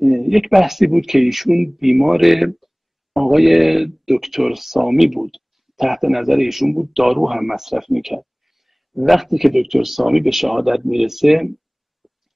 یک بحثی بود که ایشون بیمار آقای دکتر سامی بود. تحت نظر ایشون بود دارو هم مصرف می‌کرد. وقتی که دکتر سامی به شهادت می‌رسه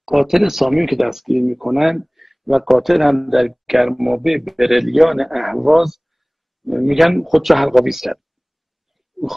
قاتل سامی که دستگیر می‌کنن و قاتل هم در گرمابه برلیان اهواز میگن خودشو حلقاویز کرد.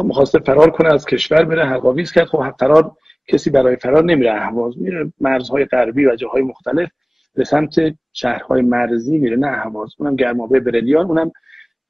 می‌خواسته فرار کنه از کشور بره حلقاویز کرد. خب فرار کسی برای فرار نمیره اهواز میره مرزهای غربی و جاهای مختلف. به سمت شهرهای مرزی میره نه اهواز اونم گرمابه برلیان اونم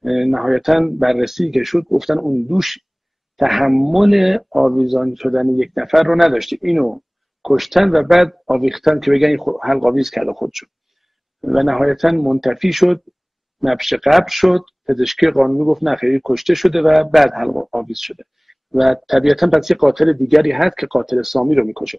نهایتا بررسی که شد گفتن اون دوش تحمل آویزان شدن یک نفر رو نداشته. اینو کشتن و بعد آویختن که بگن حلق آویز کرده خودشو و نهایتا منتفی شد نبش قبل شد پزشکی قانونی گفت نه خیلی کشته شده و بعد حلق آویز شده. و طبیعتا پس یه قاتل دیگری هست که قاتل سامی رو می‌کشه.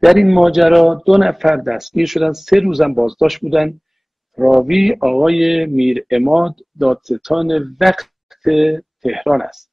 در این ماجرا دو نفر دستگیر شدن سه روزم بازداشت بودن. راوی آقای میر اماد دادستان وقت تهران است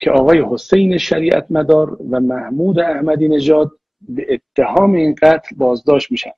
که آقای حسین شریعت مدار و محمود احمدی نژاد به اتهام این قتل بازداشت میشن.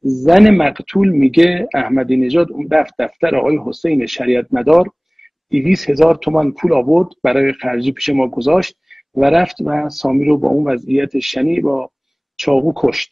زن مقتول میگه احمدی نژاد اون رفت دفتر آقای حسین شریعت مدار دیویس هزار تومان پول آورد برای خرجی پیش ما گذاشت و رفت و سامی رو با اون وضعیت شنی با چاقو کشت.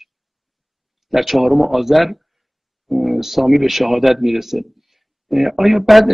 در چهارم آذر سامی به شهادت می‌رسه. آیا بعد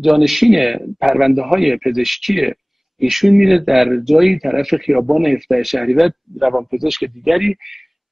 جانشین پرونده های پزشکی ایشون میره در جایی طرف خیابان افتای شهریور روانپزشک دیگری؟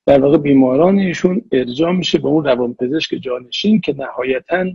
در واقع بیماران ایشون ارجاع میشه به اون روانپزشک جانشین که نهایتا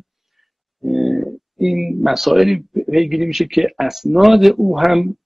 این مسائلی پیگیری میشه که اسناد او هم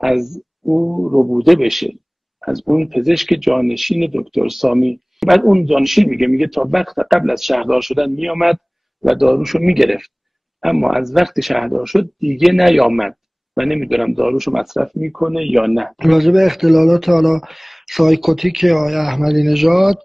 از او ربوده بشه. از اون پزشک جانشین دکتر سامی. بعد اون جانشین میگه میگه تا وقت قبل از شهردار شدن میامد و داروشو می‌گرفت. اما از وقتی شهردار شد دیگه نیامد و نمی‌دونم داروشو مصرف می‌کنه یا نه. راجع به اختلالات حالا سایکوتیک آقای احمدی نژاد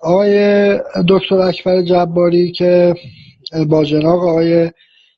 آقای دکتر اکبر جباری که با جناق آقای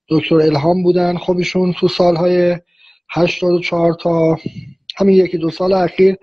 دکتر الهام بودن خب ایشون تو سالهای 84 تا همین یکی دو سال اخیر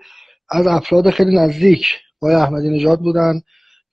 از افراد خیلی نزدیک آقای احمدی نژاد بودن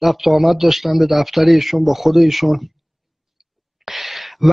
رفت آمد داشتن به دفتر ایشون با خود ایشون. و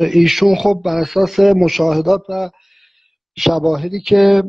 ایشون خب بر اساس مشاهدات و شواهدی که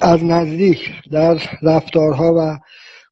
از نزدیک در رفتارها و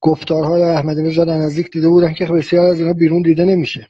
گفتارهای احمدی نژاد نزدیک دیده بودن که بسیار از اینا بیرون دیده نمیشه.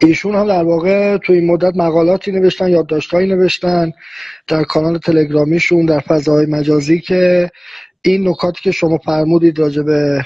ایشون هم در واقع تو این مدت مقالاتی نوشتن یادداشتهایی نوشتن در کانال تلگرامیشون در فضای مجازی که این نکاتی که شما فرمودید راجع به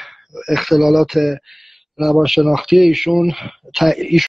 اختلالات روانشناختی ایشون